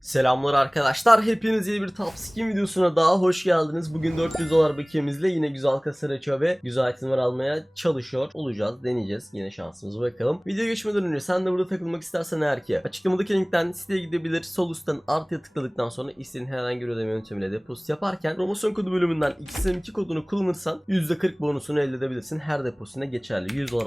Selamlar arkadaşlar. Hepiniz yeni bir Top Skin videosuna daha hoş geldiniz. Bugün 400 dolar bakiyemizle yine güzel kasar açıyor ve güzel itemler almaya çalışıyor olacağız. Deneyeceğiz. Yine şansımızı bakalım. Video geçmeden önce sen de burada takılmak istersen eğer ki açıklamadaki linkten siteye gidebilir. Sol üstten artıya tıkladıktan sonra istediğin herhangi bir ödeme yöntemiyle deposit yaparken promosyon kodu bölümünden XM2 kodunu kullanırsan %40 bonusunu elde edebilirsin. Her deposuna geçerli. 100 dolar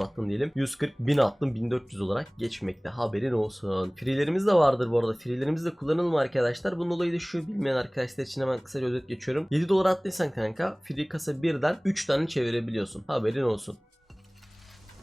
attın diyelim. 140 1000 attın 1400 olarak geçmekte. Haberin olsun. Free'lerimiz de vardır bu arada. Free'lerimiz de kullanılır arkadaşlar. Bunun olayı da şu bilmeyen arkadaşlar için hemen kısaca özet geçiyorum. 7 dolar attıysan kanka free kasa birden 3 tane çevirebiliyorsun. Haberin olsun.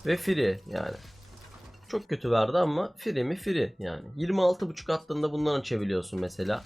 Ve free yani. Çok kötü verdi ama free mi free yani. 26.5 attığında bundan açabiliyorsun mesela.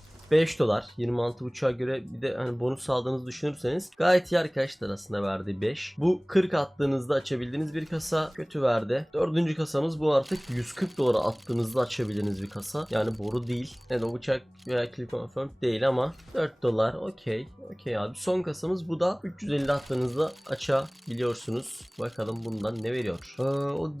5 dolar 26.5'a göre bir de hani bonus aldığınızı düşünürseniz gayet iyi arkadaşlar aslında verdi 5. Bu 40 attığınızda açabildiğiniz bir kasa kötü verdi. Dördüncü kasamız bu artık 140 dolara attığınızda açabildiğiniz bir kasa. Yani boru değil. Evet o bıçak veya click confirm değil ama 4 dolar okey. Okey abi. Son kasamız bu da 350 attığınızda açabiliyorsunuz. Bakalım bundan ne veriyor. Ee, o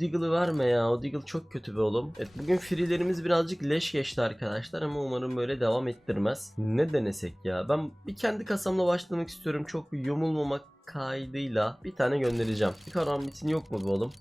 Deagle'ı verme ya. O Deagle çok kötü be oğlum. Evet bugün free'lerimiz birazcık leş geçti arkadaşlar ama umarım böyle devam ettirmez. Ne denesek ya? Ben bir kendi kasamla başlamak istiyorum. Çok yumulmamak kaydıyla bir tane göndereceğim. Bir karambitin yok mu be oğlum?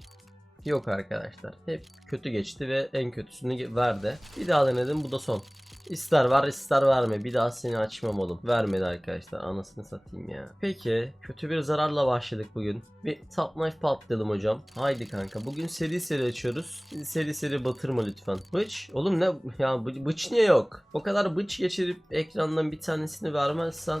Yok arkadaşlar. Hep kötü geçti ve en kötüsünü verdi. Bir daha denedim bu da son. İster ver ister verme. Bir daha seni açmam oğlum. Vermedi arkadaşlar. Anasını satayım ya. Peki. Kötü bir zararla başladık bugün. Bir top knife patlayalım hocam. Haydi kanka. Bugün seri seri açıyoruz. Seri seri batırma lütfen. Bıç. Oğlum ne? Ya bı- bıç niye yok? O kadar bıç geçirip ekrandan bir tanesini vermezsen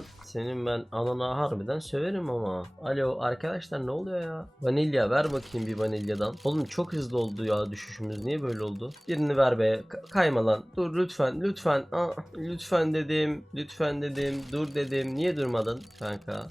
senin ben anana harbiden söverim ama. Alo arkadaşlar ne oluyor ya? Vanilya ver bakayım bir vanilyadan. Oğlum çok hızlı oldu ya düşüşümüz. Niye böyle oldu? Birini ver be. Ka- kayma lan. Dur lütfen lütfen. Aa, lütfen dedim. Lütfen dedim. Dur dedim. Niye durmadın kanka?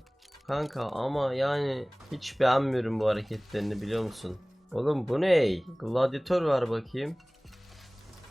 Kanka ama yani hiç beğenmiyorum bu hareketlerini biliyor musun? Oğlum bu ne? Gladiator var bakayım.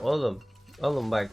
Oğlum. Oğlum bak.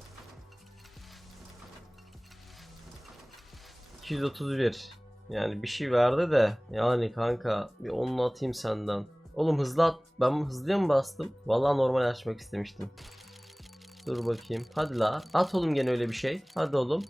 231. Yani bir şey verdi de. Yani kanka bir onunla atayım senden. Oğlum hızlı at. Ben hızlıya mı bastım? Vallahi normal açmak istemiştim. Dur bakayım. Hadi la. At oğlum gene öyle bir şey. Hadi oğlum.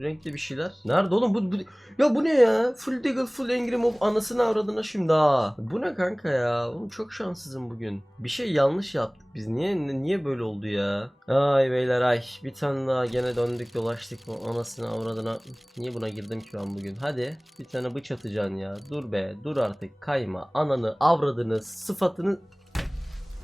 Renkli bir şeyler. Nerede oğlum bu, bu ya bu ne ya? Full Deagle, full Angry Mob anasını avradına şimdi ha. Bu ne kanka ya? Oğlum çok şanssızım bugün. Bir şey yanlış yaptık biz. Niye niye böyle oldu ya? Ay beyler ay. Bir tane daha gene döndük dolaştık bu anasını avradına. Niye buna girdim ki ben bugün? Hadi bir tane bıç atacaksın ya. Dur be dur artık kayma. Ananı avradını sıfatını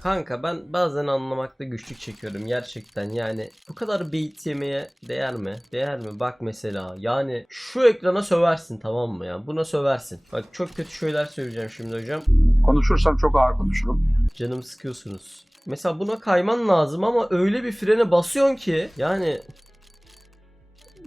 Kanka ben bazen anlamakta güçlük çekiyorum gerçekten yani bu kadar bait yemeye değer mi? Değer mi? Bak mesela yani şu ekrana söversin tamam mı ya buna söversin. Bak çok kötü şeyler söyleyeceğim şimdi hocam. Konuşursam çok ağır konuşurum. Canımı sıkıyorsunuz. Mesela buna kayman lazım ama öyle bir frene basıyorsun ki yani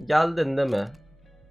geldin değil mi?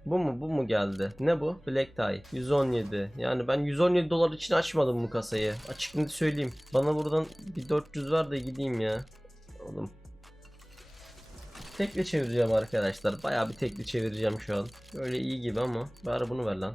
Bu mu bu mu geldi? Ne bu? Black Tie 117. Yani ben 117 dolar için açmadım bu kasayı. Açık net söyleyeyim. Bana buradan bir 400 ver de gideyim ya. Oğlum. Tekli çevireceğim arkadaşlar. Bayağı bir tekli çevireceğim şu an. Böyle iyi gibi ama bari bunu ver lan.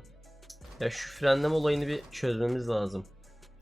Ya şu frenleme olayını bir çözmemiz lazım.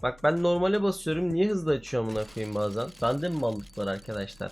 Bak ben normale basıyorum. Niye hızlı açıyor amına koyayım bazen? Bende mi mallık var arkadaşlar?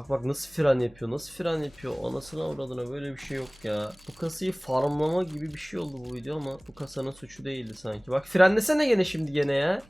Bak bak nasıl fren yapıyor, nasıl fren yapıyor. Anasını avradına böyle bir şey yok ya. Bu kasayı farmlama gibi bir şey oldu bu video ama bu kasanın suçu değildi sanki. Bak frenlesene gene şimdi gene ya.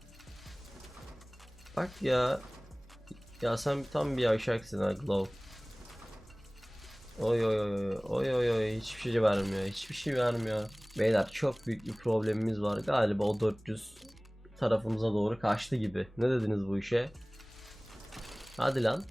Bak ya. Ya sen tam bir yavşaksın ha Glow. Oy oy oy oy oy oy hiçbir şey vermiyor hiçbir şey vermiyor. Beyler çok büyük bir problemimiz var galiba o 400 tarafımıza doğru kaçtı gibi. Ne dediniz bu işe? Hadi lan.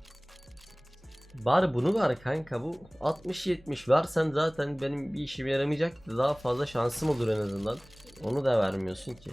Bari bunu ver kanka bu 60-70 versen zaten benim bir işime yaramayacak daha fazla şansım olur en azından. Onu da vermiyorsun ki.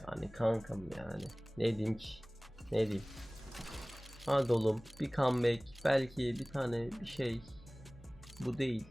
Yani kankam yani. Ne diyeyim ki? Ne diyeyim? Hadi oğlum bir comeback belki bir tane bir şey. Bu değil.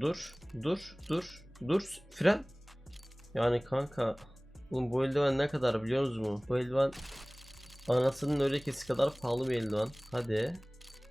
Dur, dur, dur, dur. Fren. Yani kanka, oğlum bu eldiven ne kadar biliyor musunuz mu? Bu eldiven anasının örekesi kadar pahalı bir eldiven. Hadi.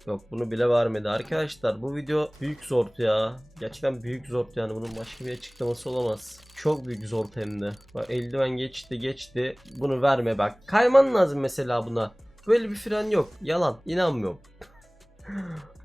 Yok bunu bile vermedi. Arkadaşlar bu video büyük zort ya. Gerçekten büyük zort yani bunun başka bir açıklaması olamaz. Çok büyük zort hem de. Bak eldiven geçti geçti. Bunu verme bak. Kayman lazım mesela buna. Böyle bir fren yok. Yalan. İnanmıyorum.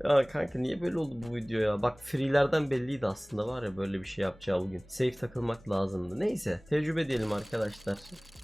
ya kanka niye böyle oldu bu video ya? Bak free'lerden belliydi aslında var ya böyle bir şey yapacağı bugün. Safe takılmak lazımdı. Neyse tecrübe diyelim arkadaşlar.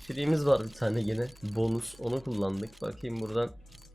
Free'miz var bir tane yine. Bonus onu kullandık. Bakayım buradan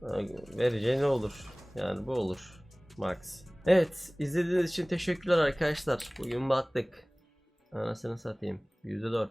Ha, vereceği ne olur? Yani bu olur. Max. Evet izlediğiniz için teşekkürler arkadaşlar. Bugün battık. Anasını satayım. %4.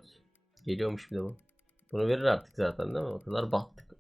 Geliyormuş bir de bu. Bunu verir artık zaten değil mi? O kadar battık.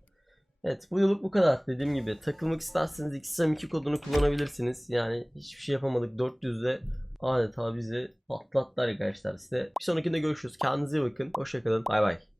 Evet bu yıllık bu kadar. Dediğim gibi takılmak isterseniz XSM2 kodunu kullanabilirsiniz. Yani hiçbir şey yapamadık. 400'de adeta bizi patlattı arkadaşlar. Size bir sonrakinde görüşürüz. Kendinize iyi bakın. Hoşçakalın. Bay bay.